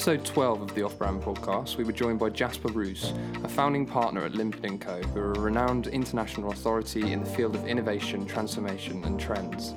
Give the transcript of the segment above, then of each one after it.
episode 12 of the Off Brand podcast, we were joined by Jaspar Roos, a founding partner at Limpid & Co., who are a renowned international authority in the field of innovation, transformation, and trends.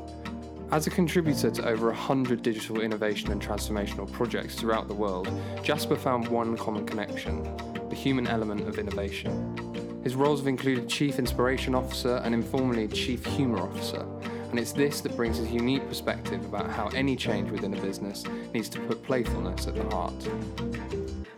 As a contributor to over 100 digital innovation and transformational projects throughout the world, Jaspar found one common connection the human element of innovation. His roles have included Chief Inspiration Officer and informally Chief Humour Officer, and it's this that brings a unique perspective about how any change within a business needs to put playfulness at the heart.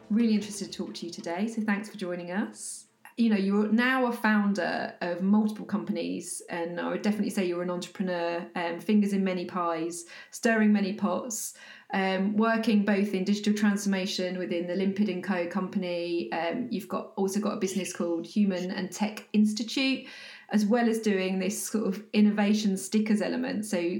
Really interested to talk to you today, so thanks for joining us. You know, you're now a founder of multiple companies, and I would definitely say you're an entrepreneur, um, fingers in many pies, stirring many pots. Um, working both in digital transformation within the Limpid and Co company. Um, you've got also got a business called Human and Tech Institute, as well as doing this sort of innovation stickers element. So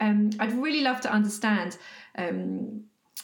um, I'd really love to understand um,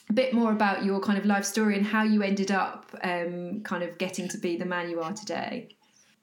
a bit more about your kind of life story and how you ended up um, kind of getting to be the man you are today.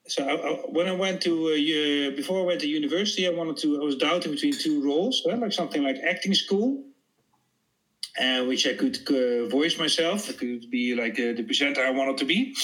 So I, I, when I went to uh, before I went to university, I wanted to. I was doubting between two roles, right? like something like acting school, uh, which I could uh, voice myself. I could be like uh, the presenter I wanted to be,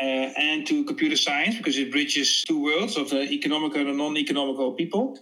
uh, and to computer science because it bridges two worlds of the economical and non-economical people.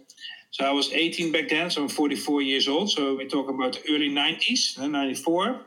So I was 18 back then, so I'm 44 years old. So we're talking about the early 90s, 94.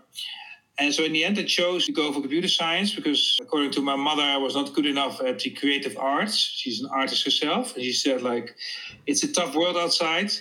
And so in the end, I chose to go for computer science because, according to my mother, I was not good enough at the creative arts. She's an artist herself, and she said like, "It's a tough world outside."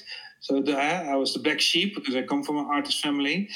So the, I was the black sheep because I come from an artist family,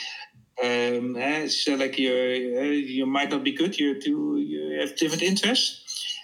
um, she said like you you might not be good. You're too you have different interests.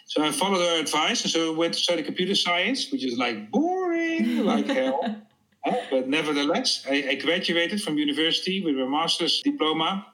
So I followed her advice, and so I went to study computer science, which is like boring like hell. but nevertheless, I, I, graduated from university with a master's diploma,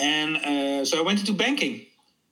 and uh, so I went into banking.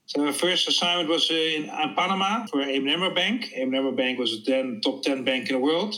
So my first assignment was uh, in, in Panama for ABN AMRO Bank. ABN AMRO Bank was then top 10 bank in the world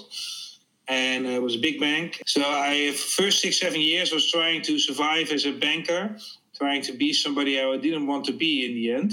and it was a big bank. So I first six seven years was trying to survive as a banker, trying to be somebody I didn't want to be in the end.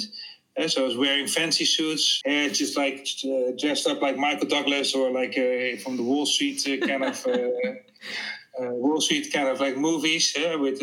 Uh, so I was wearing fancy suits, hair just like uh, dressed up like Michael Douglas or like uh, from the Wall Street uh, kind of uh, uh, Wall Street kind of like movies with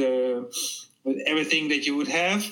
with everything that you would have,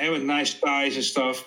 and with nice ties and stuff.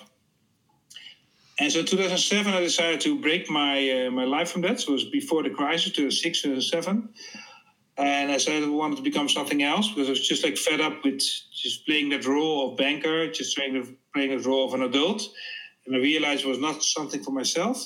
And so in 2007, I decided to break my uh, my life from that. So it was before the crisis, 2006, 2007. And I said I wanted to become something else because I was just like fed up with just playing that role of banker, just playing the, playing the role of an adult. And I realized it was not something for myself.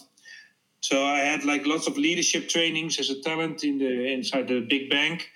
So I had like lots of leadership trainings as a talent in the inside the big bank,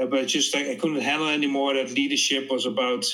uh, but just like I couldn't handle anymore that leadership was about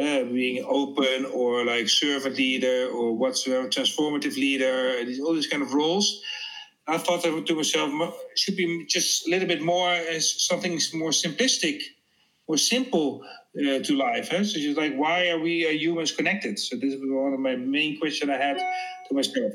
uh, being open or like servant leader or whatsoever, transformative leader, all these kind of roles. I thought to myself, should be just a little bit more as something more simplistic, more simple uh, to life. Huh? So just like, why are we uh, humans connected? So this was one of my main questions I had to myself.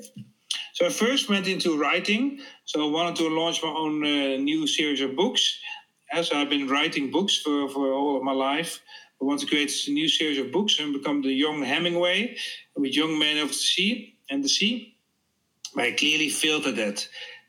So I first went into writing. So I wanted to launch my own uh, new series of books. As I've been writing books for, for all of my life. I want to create a new series of books and become the young Hemingway with young men of the sea and the sea. But I clearly failed at that.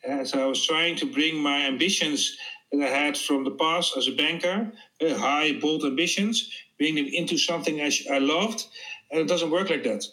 Uh, so I was trying to bring my ambitions that I had from the past as a banker, uh, high, bold ambitions, bring them into something I, I loved, and it doesn't work like that.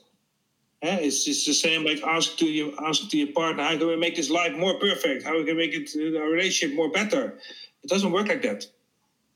Uh, it's, it's the same like ask to your ask to your partner, how can we make this life more perfect? How can we make it uh, our relationship more better? It doesn't work like that.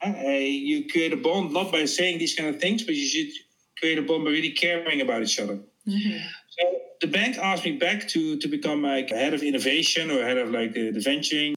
Uh, you create a bond not by saying these kind of things, but you should create a bond by really caring about each other. Mm-hmm. So the bank asked me back to to become like head of innovation or head of like the, the venturing,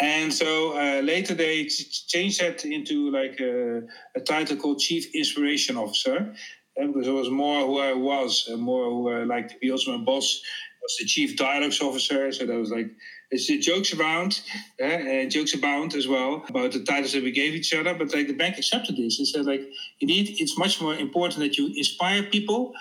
and so uh, later they changed that into like a, a, title called chief inspiration officer, uh, because it was more who I was and more who I liked to be. Also, my boss was the chief dialogues officer, so that was like it's jokes around, uh, uh, jokes abound as well about the titles that we gave each other. But like the bank accepted this and said like, indeed, it's much more important that you inspire people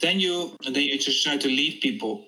than you then you just try to lead people.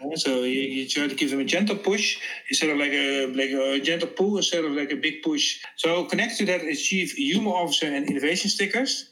Uh, so you, you, try to give them a gentle push instead of like a like a gentle pull instead of like a big push. So connected to that is chief humor officer and innovation stickers.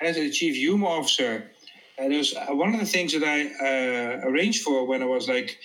As a chief humor officer, And it was uh, one of the things that I uh, arranged for when I was like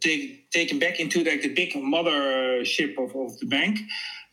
take, taken back into like the big mothership of, of the bank.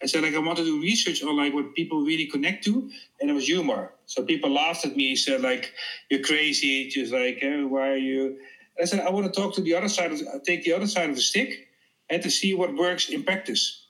I said like I want to do research on like what people really connect to, and it was humor. So people laughed at me, said like you're crazy, just like eh, why are you? I said I want to talk to the other side of take the other side of the stick, and to see what works in practice.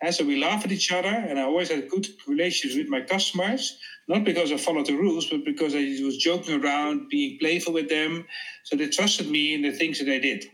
And so we laugh at each other, and I always had good relations with my customers, not because I followed the rules, but because I was joking around, being playful with them. So they trusted me in the things that I did.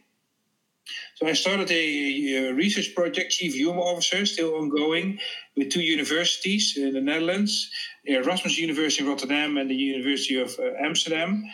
So I started a, a research project, Chief Humor Officer, still ongoing, with two universities in the Netherlands, Erasmus University in Rotterdam and the University of uh, Amsterdam.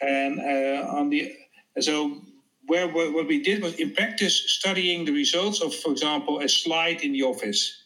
And uh, on the so where what we did was in practice studying the results of, for example, a slide in the office.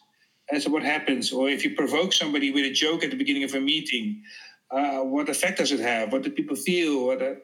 So what happens, or if you provoke somebody with a joke at the beginning of a meeting, uh, what effect does it have? What do people feel? What, uh,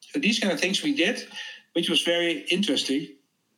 so these kind of things we did, which was very interesting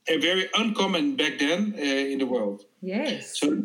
and very uncommon back then uh, in the world. Yes. So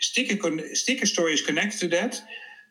sticker sticker stories connect to that.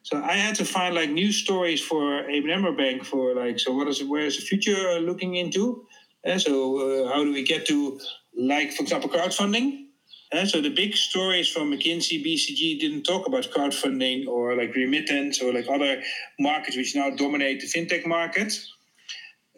So I had to find like new stories for ABN Bank for like so what is where is the future looking into? Uh, so uh, how do we get to like for example crowdfunding? Uh, so the big stories from McKinsey, BCG didn't talk about crowdfunding or like remittance or like other markets which now dominate the fintech market.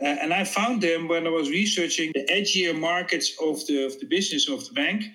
Uh, and I found them when I was researching the edgier markets of the of the business of the bank,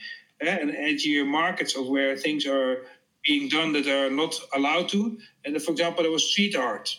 uh, and edgier markets of where things are being done that are not allowed to. And for example, there was street art.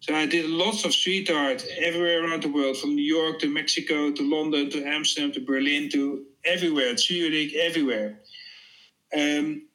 So I did lots of street art everywhere around the world, from New York to Mexico to London to Amsterdam to Berlin to everywhere, Zurich, everywhere. Um,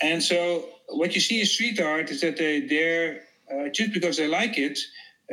and so what you see in street art is that they there uh, just because they like it,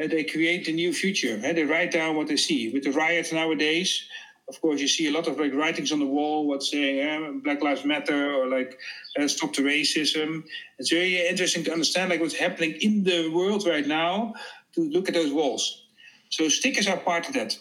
uh, they create the new future. Uh, they write down what they see. With the riots nowadays, of course, you see a lot of like writings on the wall, what's saying eh, Black Lives Matter or like uh, stop the racism. It's very interesting to understand like what's happening in the world right now to look at those walls. So stickers are part of that.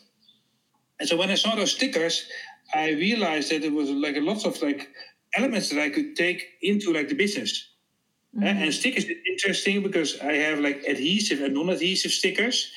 And so when I saw those stickers, I realized that there was like a lot of like elements that I could take into like the business. Mm-hmm. and stickers is interesting because I have like adhesive and non-adhesive stickers.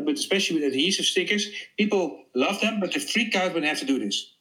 But especially with adhesive stickers, people love them, but they freak out when they have to do this.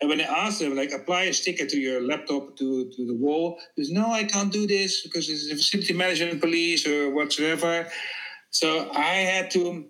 And when I ask them, like, apply a sticker to your laptop to, to the wall, there's no, I can't do this because it's a facility management police or whatsoever. So I had to,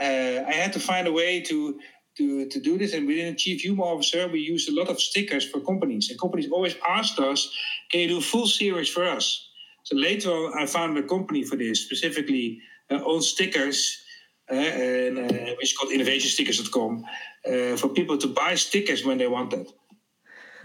uh, I had to find a way to to, to do this. And within Chief Humor Officer, we used a lot of stickers for companies. And companies always asked us, can you do full series for us? So later on, I found a company for this, specifically uh, on stickers and, uh, which is called innovationstickers.com, uh, for people to buy stickers when they want that.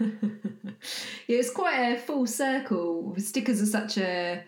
yeah, it's quite a full circle. Stickers are such a,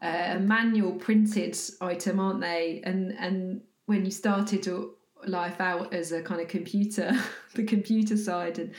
a manual printed item, aren't they? And and when you started life out as a kind of computer, the computer side, and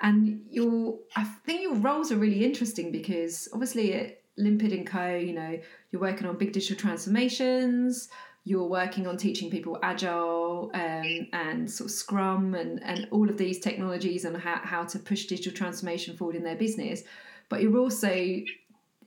and your I think your roles are really interesting because obviously at Limpid and Co, you know, you're working on big digital transformations you're working on teaching people agile um, and sort of scrum and, and all of these technologies and how, how to push digital transformation forward in their business. But you're also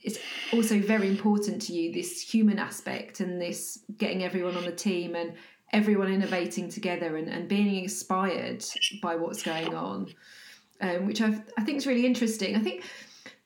it's also very important to you this human aspect and this getting everyone on the team and everyone innovating together and, and being inspired by what's going on um, which I've, i think is really interesting. I think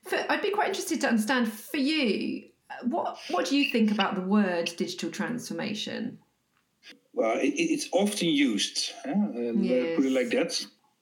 for, i'd be quite interested to understand for you what what do you think about the word digital transformation? Well, it, it's often used. Huh? yes. Put it like that.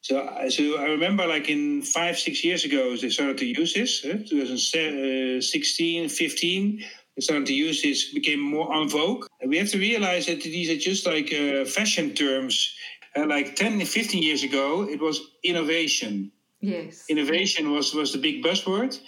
So, so I remember like in five, six years ago, they started to use this. 2016, 15, they started to use this, became more en vogue. And we have to realize that these are just like uh, fashion terms. Uh, like 10, 15 years ago, it was innovation. Yes. Innovation was, was the big buzzword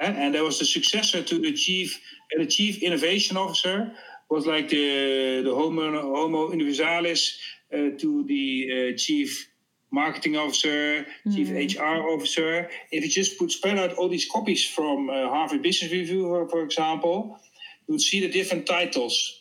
and there was the successor to the chief, the chief innovation officer was like the the homo, homo universalis uh, to the uh, chief marketing officer, mm. chief HR officer. If you just put spread out all these copies from uh, Harvard Business Review, for, for example, you would see the different titles.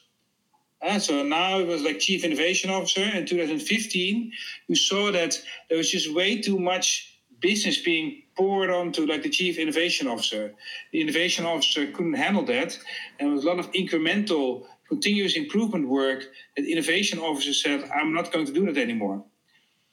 And so now it was like chief innovation officer. In 2015, you saw that there was just way too much business being poured onto like the chief innovation officer. The innovation officer couldn't handle that, and with a lot of incremental continuous improvement work the innovation officer said, I'm not going to do that anymore.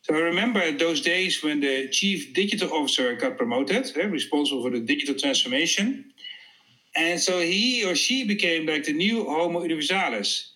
So I remember those days when the chief digital officer got promoted, eh, responsible for the digital transformation. And so he or she became like the new Homo universalis.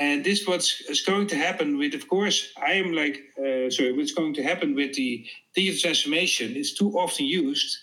And this what's is going to happen with, of course, I am like, uh, sorry, what's going to happen with the digital transformation is too often used.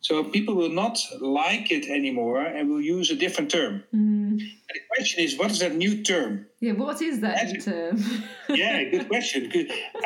So people will not like it anymore and will use a different term. Mm. the question is, what is that new term? Yeah, what is that new term? yeah, good question.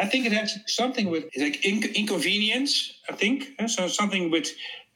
I think it has something with like inc- inconvenience. I think so. Something with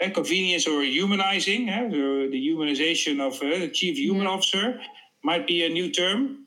uh, convenience or humanizing. Uh, the humanization of uh, the chief human yeah. officer might be a new term.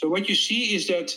So what you see is that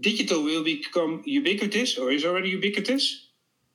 digital will become ubiquitous or is already ubiquitous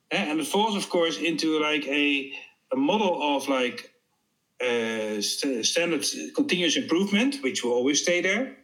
and it falls, of course, into like a, a model of like uh, st- standard continuous improvement, which will always stay there.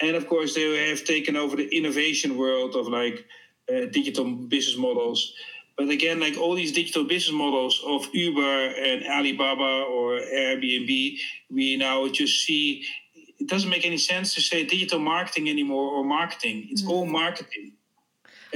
And of course, they have taken over the innovation world of like uh, digital business models. But again, like all these digital business models of Uber and Alibaba or Airbnb, we now just see it doesn't make any sense to say digital marketing anymore or marketing. It's mm. all marketing.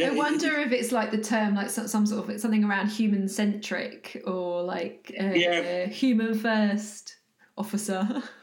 I wonder if it's like the term, like some, some sort of something around human centric or like uh, yeah. human first officer.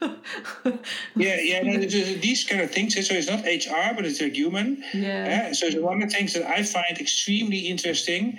yeah, yeah, no, these kind of things. So it's not HR, but it's like human. Yeah. Uh, so one of the things that I find extremely interesting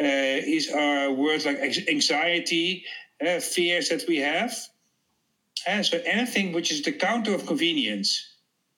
uh, is our words like anxiety, uh, fears that we have. Uh, so anything which is the counter of convenience.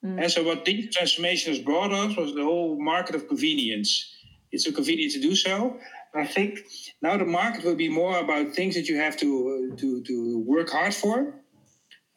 Mm. And so what digital transformation has brought us was the whole market of convenience. It's so convenient to do so. And I think now the market will be more about things that you have to uh, to, to work hard for.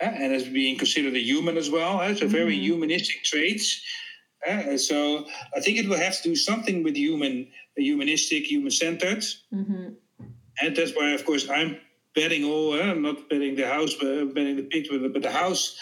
Uh, and as being considered a human as well. Uh, so very mm. humanistic traits. Uh, so I think it will have to do something with human, humanistic, human-centered. Mm-hmm. And that's why, of course, I'm betting all. Uh, not betting the house, but betting the picture, but the house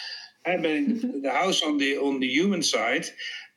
betting the house on the on the human side,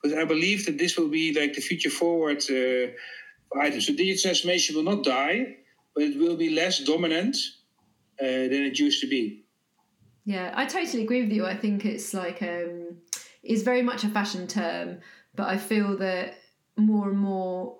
because I believe that this will be like the future forward uh, item. So digital transformation will not die, but it will be less dominant uh, than it used to be. Yeah, I totally agree with you. I think it's like um, it's very much a fashion term, but I feel that more and more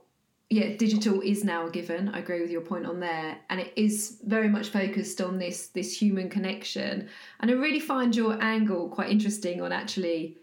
yeah, digital is now a given. I agree with your point on there, and it is very much focused on this this human connection. And I really find your angle quite interesting on actually,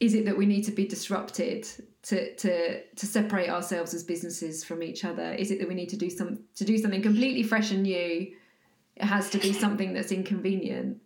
is it that we need to be disrupted to to to separate ourselves as businesses from each other? Is it that we need to do some to do something completely fresh and new? It has to be something that's inconvenient.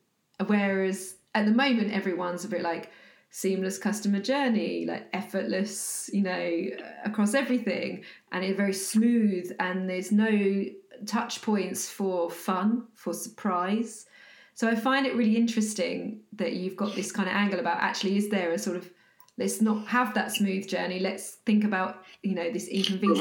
Whereas at the moment, everyone's a bit like seamless customer journey, like effortless, you know, uh, across everything, and it's very smooth, and there's no touch points for fun, for surprise. So I find it really interesting that you've got this kind of angle about actually, is there a sort of let's not have that smooth journey. Let's think about you know this inconvenience.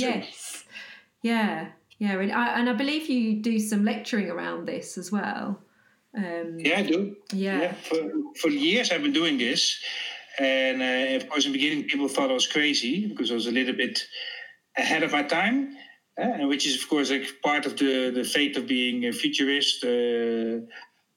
Yes, yeah, yeah, and I, and I believe you do some lecturing around this as well. Um, yeah, I do. Yeah. yeah. For, for years, I've been doing this. And uh, of course, in the beginning, people thought I was crazy because I was a little bit ahead of my time. Uh, and which is, of course, like part of the, the fate of being a futurist. Uh,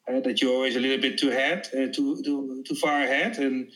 uh that you're always a little bit too ahead, uh, too, too, too far ahead. And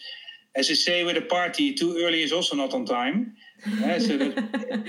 as they say with a party, too early is also not on time. Uh, so that,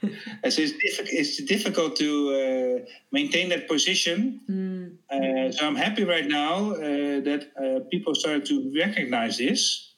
so it's, diff- it's difficult to maintain that position. Mm. Uh, so I'm happy right now uh, that uh, people start to recognize this.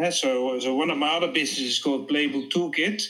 Uh, so, so one of my other businesses is called Playbook Toolkit,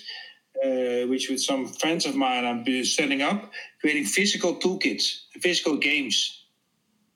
uh, which with some friends of mine I'm setting up, creating physical toolkits, physical games.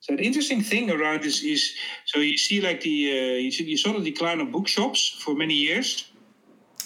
So the interesting thing around this is, so you see like the you, see, you saw the decline of bookshops for many years.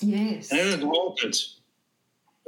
Yes. And then it halted.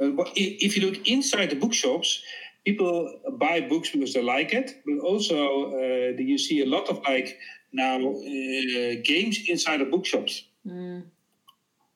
Uh, if you look inside the bookshops, people buy books because they like it, but also uh, you see a lot of like now uh, games inside of bookshops. Mm.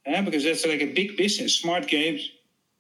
Uh, because that's like a big business, smart games,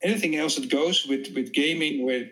anything else that goes with with gaming, with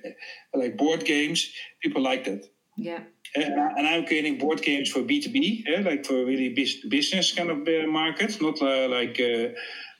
like board games, people like that. Yeah. Uh, and I'm creating board games for B2B, yeah, like for really business kind of uh, market, not uh, like uh,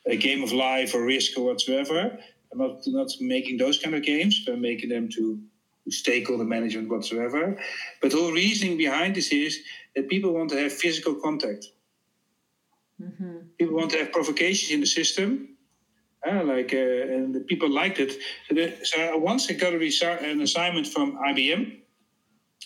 a game of life or risk or whatsoever. I'm not not making those kind of games, but making them to stakeholder management whatsoever. But the whole reasoning behind this is that people want to have physical contact. Mm-hmm. People want to have provocations in the system. Uh, like uh, and the people liked it. So, the, so once I got resi- an assignment from IBM,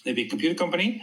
the big computer company.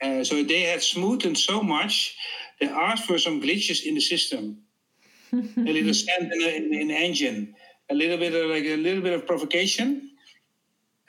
Uh, so they had smoothened so much, they asked for some glitches in the system, a little sand in in, in the engine, a little bit of like a little bit of provocation,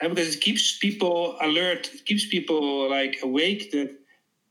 because it keeps people alert, it keeps people like awake that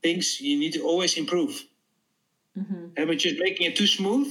things you need to always improve. Mm-hmm. but just making it too smooth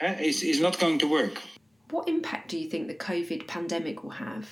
uh, is, is not going to work. What impact do you think the COVID pandemic will have?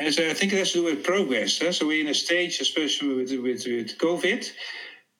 And so I think it has to do with progress. Huh? So we're in a stage, especially with, with, with COVID.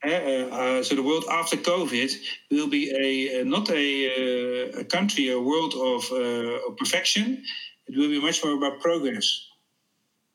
Uh, uh, so the world after COVID will be a, uh, not a, a country, a world of, uh, of perfection. It will be much more about progress.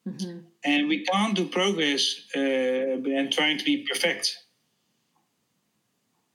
Mm-hmm. And we can't do progress uh, and trying to be perfect.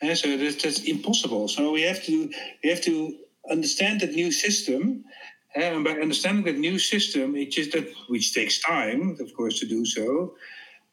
And so that's, that's impossible. So we have to we have to understand that new system. And by understanding that new system, it just that which takes time, of course, to do so.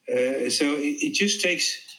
Uh, so it, it, just takes.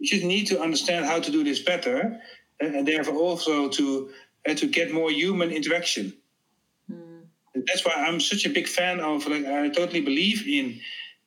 You just need to understand how to do this better, and therefore also to uh, to get more human interaction that's why I'm such a big fan of. Like, I totally believe in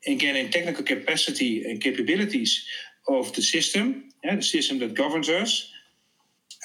again in technical capacity and capabilities of the system, yeah, the system that governs us.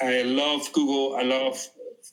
I love Google. I love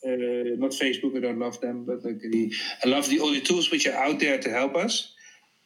uh, not Facebook. I don't love them, but like the, I love the all the tools which are out there to help us.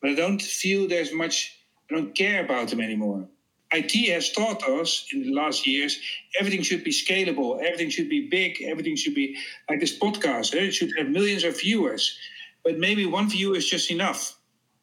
But I don't feel there's much. I don't care about them anymore. IT has taught us in the last years everything should be scalable, everything should be big, everything should be like this podcast. Eh? It should have millions of viewers, but maybe one viewer is just enough.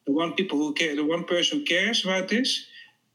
The one people who care, the one person who cares about this,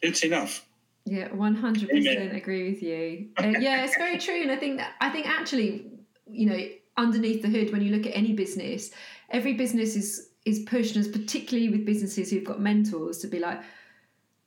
that's enough. Yeah, one hundred percent agree with you. Uh, yeah, it's very true, and I think that I think actually, you know, underneath the hood, when you look at any business, every business is is pushed, as particularly with businesses who've got mentors, to be like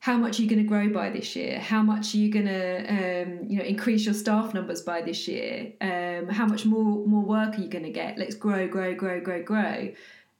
how much are you going to grow by this year? How much are you going to, um, you know, increase your staff numbers by this year? Um, how much more more work are you going to get? Let's grow, grow, grow, grow, grow.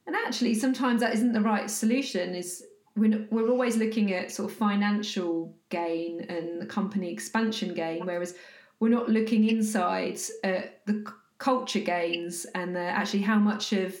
And actually, sometimes that isn't the right solution. Is we're, we're always looking at sort of financial gain and the company expansion gain, whereas we're not looking inside at the culture gains and the, actually how much of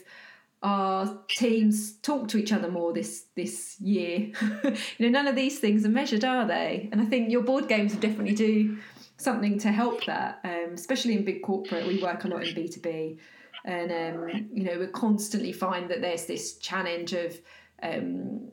our teams talk to each other more this this year. you know, none of these things are measured, are they? And I think your board games will definitely do something to help that. Um, especially in big corporate, we work a lot in B two B, and um, you know we constantly find that there's this challenge of um,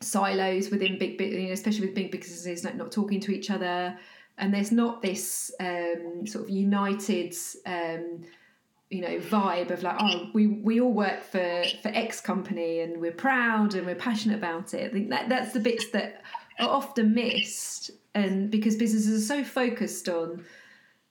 silos within big, you know, especially with big businesses like not talking to each other, and there's not this um, sort of united um, you know vibe of like oh we we all work for for X company and we're proud and we're passionate about it. I think that that's the bits that are often missed, and because businesses are so focused on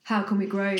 how can we grow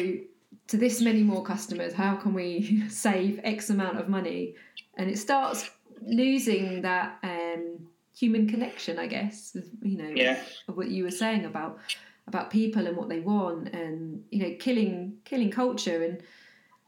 to this many more customers, how can we save X amount of money, and it starts losing that um, human connection, I guess. You know, yeah. what you were saying about about people and what they want, and you know, killing killing culture and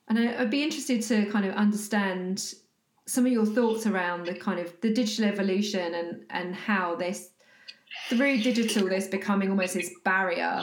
and I, would be interested to kind of understand some of your thoughts around the kind of the digital evolution and and how this through digital there's becoming almost this barrier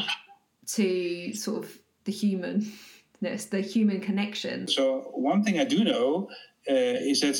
to sort of the humanness, the human connection. So one thing I do know uh, is that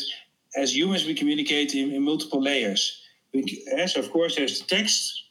as humans we communicate in, in multiple layers. We, of course, there's the text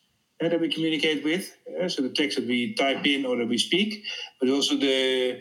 that we communicate with, uh, so the text that we type in or that we speak, but also the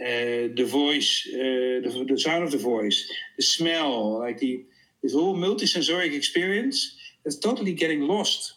uh, the voice, uh, the, the sound of the voice, the smell, like the this whole multisensoric experience is totally getting lost.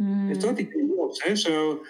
Mm. It's totally getting lost. Eh? So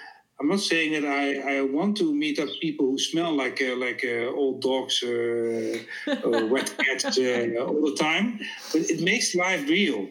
I'm not saying that I, I want to meet up people who smell like uh, like uh, old dogs uh, or wet cats uh, all the time, but it makes life real.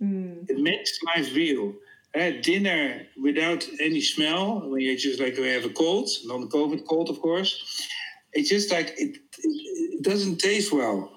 Mm. It makes life real uh, dinner without any smell when you just like we have a cold, non-COVID cold, of course. It's just like it, it, doesn't taste well,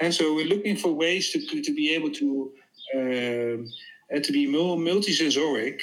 and so we're looking for ways to to be able to uh, to be more multisensoric.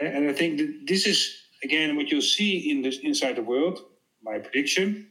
And I think that this is again what you'll see in this inside the world. My prediction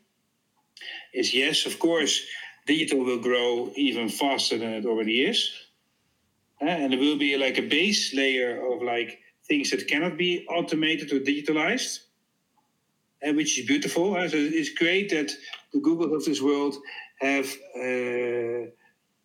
is yes, of course. digital will grow even faster than it already is. And there will be like a base layer of like things that cannot be automated or digitalized, and which is beautiful. So it's great that the Google of this world have uh,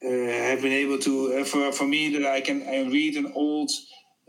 uh, have been able to uh, for for me that I can I read an old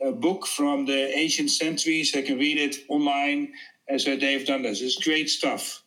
uh, book from the ancient centuries. I can read it online, and so they've done this. It's great stuff,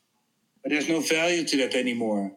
but there's no value to that anymore.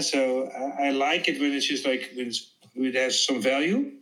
So I, I like it when it's just like when it's it has some value.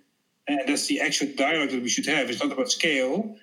And that's the actual dialogue that we should have. It's not about scale,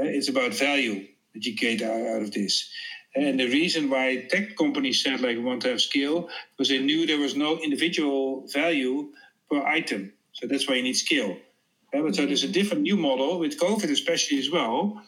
uh, it's about value that you get out of this. And the reason why tech companies said like we want to have scale because they knew there was no individual value per item. So that's why you need scale. Uh, but so there's a different new model with COVID especially as well.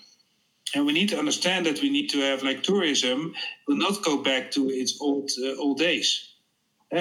And we need to understand that we need to have like tourism will not go back to its old uh, old days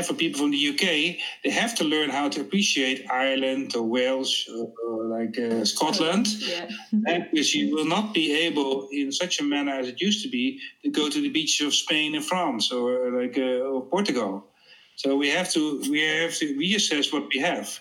for people from the UK, they have to learn how to appreciate Ireland or Wales or, or like uh, Scotland, yeah. because you will not be able, in such a manner as it used to be, to go to the beaches of Spain and France or like uh, or Portugal. So we have to we have to reassess what we have,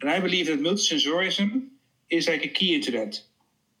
and I believe that multisensorism is like a key into that.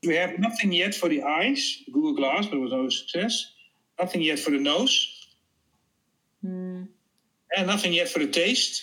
We have nothing yet for the eyes, Google Glass, but it was no success. Nothing yet for the nose. And nothing yet for the taste.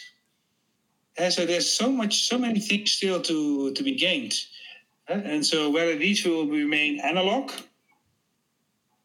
And so there's so much, so many things still to to be gained. And so whether these will remain analog,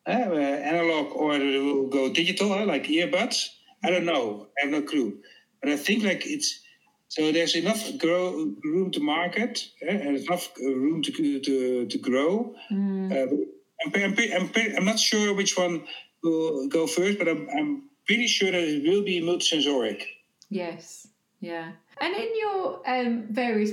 uh, analog, or they will go digital, uh, like earbuds, I don't know. I have no clue. But I think like it's so there's enough grow, room to market uh, and enough room to to, to grow. Mm. I'm, I'm, I'm, I'm, not sure which one will go first, but I'm, I'm pretty sure that it will be multisensoric. Yes, yeah. And in your um, various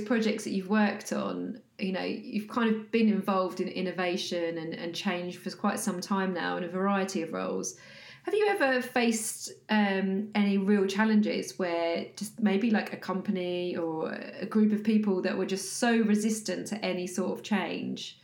projects that you've worked on, you know, you've kind of been involved in innovation and, and change for quite some time now in a variety of roles. Have you ever faced um, any real challenges where just maybe like a company or a group of people that were just so resistant to any sort of change?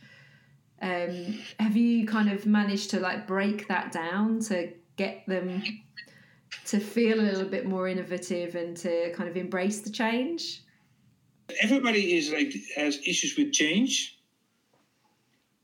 Um, have you kind of managed to like break that down to get them to feel a little bit more innovative and to kind of embrace the change? Everybody is like has issues with change.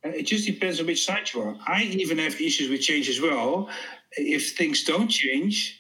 It just depends on which side you are. I even have issues with change as well. If things don't change,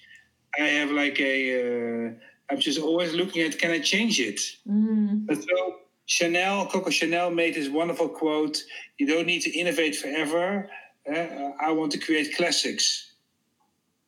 I have like a. Uh, I'm just always looking at can I change it? Mm. But so Chanel, Coco Chanel made this wonderful quote: "You don't need to innovate forever. Uh, I want to create classics."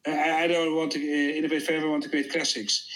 I, I don't want to uh, innovate forever. I want to create classics.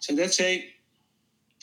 So that's a.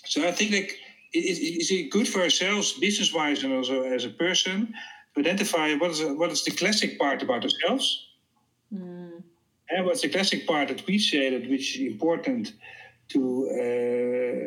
So I think like it, is it good for ourselves, business wise, and also as a person, to identify what is what is the classic part about ourselves, mm. and what's the classic part that we say that which is important to uh,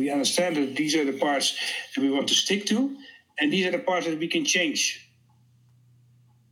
we understand that these are the parts that we want to stick to, and these are the parts that we can change.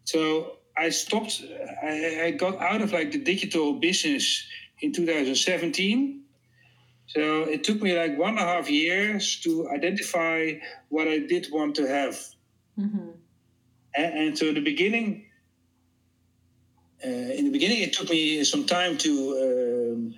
So I stopped. I, I got out of like the digital business in 2017. So it took me like one and a half years to identify what I did want to have. Mm-hmm. And, and, so in the beginning, uh, in the beginning, it took me some time to. Um,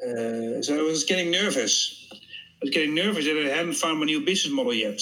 uh, so I was getting nervous. I was getting nervous that I hadn't found my new business model yet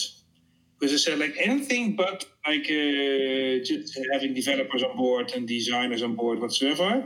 because I said like anything but like uh, just having developers on board and designers on board whatsoever.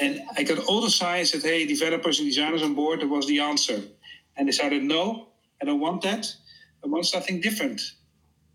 And I got all the signs that hey, developers and designers on board, that was the answer. And I decided no, I don't want that. I want something different.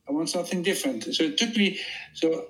I want something different. So it took me so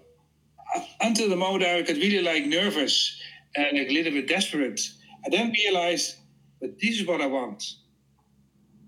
uh, until the moment I got really like nervous and like a little bit desperate. I then realized that this is what I want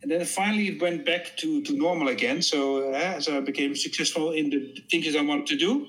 and then finally it went back to, to normal again. So, uh, so I became successful in the things I wanted to do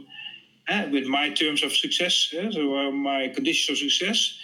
uh, with my terms of success, uh, so uh, my conditions of success.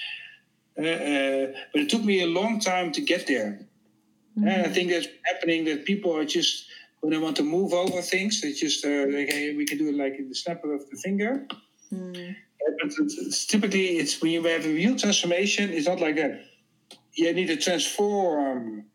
Uh, uh, but it took me a long time to get there. Mm-hmm. And I think that's happening that people are just, when they want to move over things, they just, like, hey, we can do it like in the snap of the finger. Mm. but it's, it's typically, it's when you have a real transformation, it's not like that. You need to transform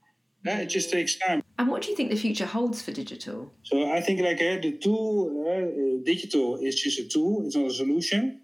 yeah, it just takes time. And what do you think the future holds for digital? So I think like uh, the tool, uh, digital is just a tool. It's not a solution.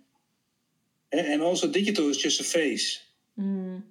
And also digital is just a phase. Mm.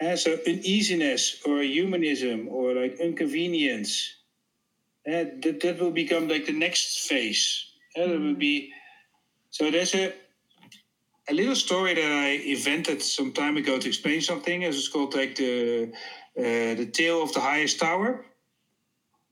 Uh, so uneasiness or humanism or like inconvenience. Uh, that, that will become like the next phase. Uh, that will be so there's a a little story that I invented some time ago to explain something. As it's called like the the tale of the highest tower.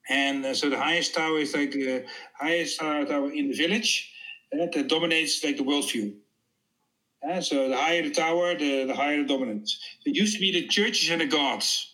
And uh, so the highest tower is like the highest tower in the village uh, that dominates like the worldview. Uh, so the higher the tower, the, the higher the dominance. It used to be the churches and the gods.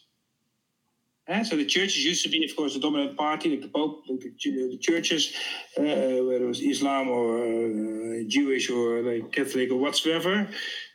Uh, so the churches used to be, of course, the dominant party, like the Pope, like the, the churches, uh, whether it was Islam or uh, Jewish or like Catholic or whatsoever,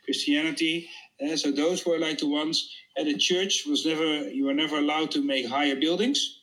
Christianity. Uh, so those were like the ones. And the church was never, you were never allowed to make higher buildings.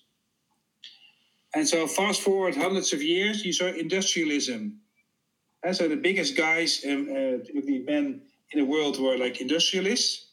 And so fast forward hundreds of years, you saw industrialism. And so the biggest guys, um, uh, men in the world, were like industrialists.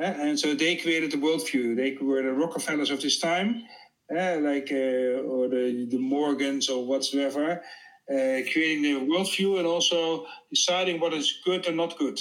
Uh, and so they created the worldview. They were the Rockefellers of this time, uh, like uh, or the, the Morgans or whatsoever, uh, creating the worldview and also deciding what is good and not good.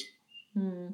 Mm.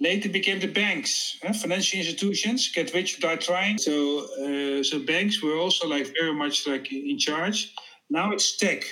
Later became the banks, uh, financial institutions, get rich die trying. So, uh, so banks were also like very much like in charge. Now it's tech.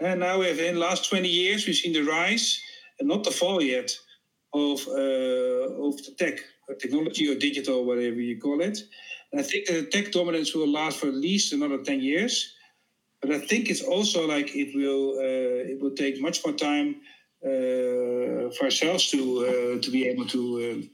And now we have in the last 20 years, we've seen the rise, and not the fall yet, of, uh, of the tech, technology or digital, whatever you call it. And I think that the tech dominance will last for at least another 10 years. But I think it's also like it will uh, it will take much more time for ourselves to uh, to be able to, uh,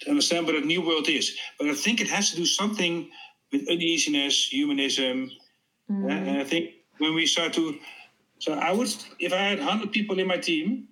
to understand what a new world is. But I think it has to do something with uneasiness, humanism, Mm. and I think when we start to, so I would, if I had 100 people in my team,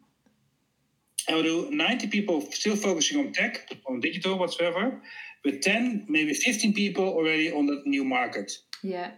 I would do 90 people still focusing on tech, on digital, whatsoever, but 10, maybe 15 people already on the new market. Yeah.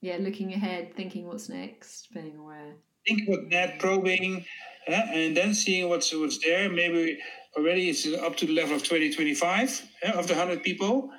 Yeah, looking ahead, thinking what's next, being aware. Think about that, probing, uh, and then seeing what's what's there. Maybe already it's up to the level of 20, 25 uh, of the 100 people.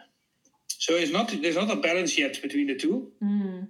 So it's not there's not a balance yet between the two. Mm.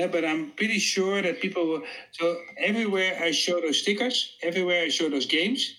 Uh, but I'm pretty sure that people will. So everywhere I show those stickers, everywhere I show those games,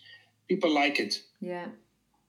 people like it. Yeah.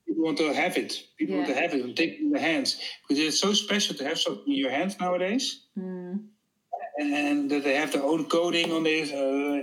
People want to have it. People want to have it and take it in their hands because it's so special to have something in your hands nowadays, Mm. And that they have their own coding on this. Uh,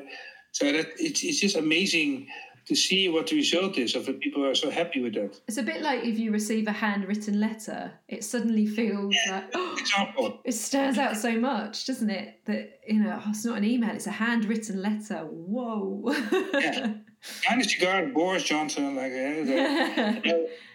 so that it's it's just amazing to see what the result is of the people are so happy with that. It's a bit like if you receive a handwritten letter, it suddenly feels like, oh, Example. it stands out so much, doesn't it? That, you know, oh, it's not an email, it's a handwritten letter. Whoa. Yeah. Of cigar, Boris Johnson, like the-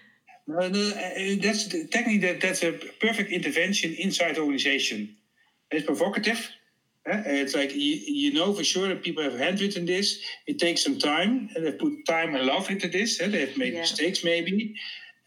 No, no, uh, that's technically that that's a perfect intervention inside the organization. It's provocative. uh, It's like you, you know for sure that people have handwritten this. It takes some time, and they put time and love into this. uh, They have made Yeah. mistakes maybe,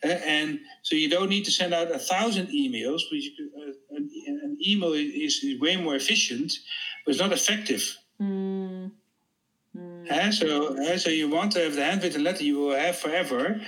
and so you don't need to send out a thousand emails. Which uh, an, email is, way more efficient, but it's not effective. Mm. Mm. So, so you want to have the handwritten letter you will have forever,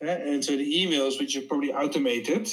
and so the emails which are probably automated.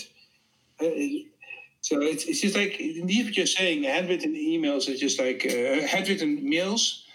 So it's, it's just like indeed what you're saying. Handwritten emails are just like uh, handwritten mails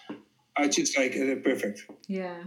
are just like uh, perfect. Yeah.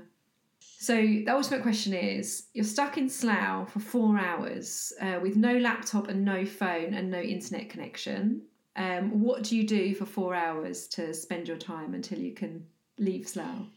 So the ultimate question is: You're stuck in Slough for four hours uh, with no laptop and no phone and no internet connection. Um, what do you do for four hours to spend your time until you can leave Slough?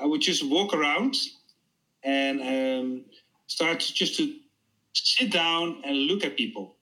I would just walk around and um, start just to sit down and look at people.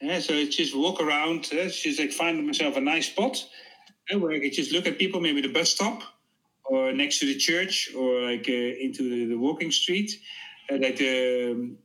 Yeah, so it's just walk around. Uh, just like find myself a nice spot uh, where I can just look at people, maybe the bus stop or next to the church or like uh, into the, the walking street, uh, like the um,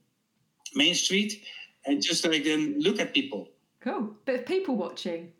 main street, and just like then look at people. Cool. Bit of people watching.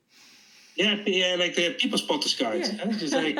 Yeah, yeah, like the people spotters guide. Yeah. uh, just like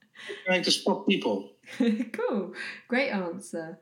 trying to spot people. cool. Great answer.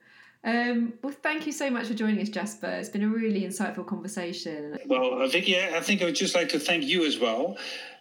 Um, well, thank you so much for joining us, Jaspar. It's been a really insightful conversation. Well, Vicky, I think I would just like to thank you as well.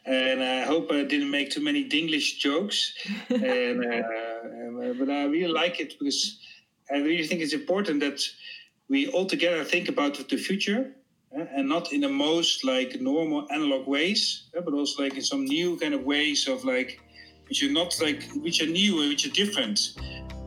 And I hope I didn't make too many Dinglish jokes. and, uh, uh, but I really like it because I really think it's important that we all together think about the future uh, and not in the most like normal analog ways, uh, but also like in some new kind of ways of like, which are not like, which are new and which are different.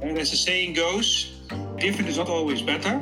And as the saying goes, different is not always better.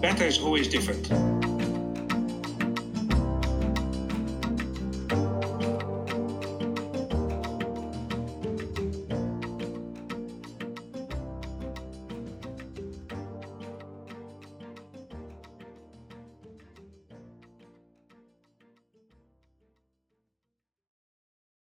Better is always different.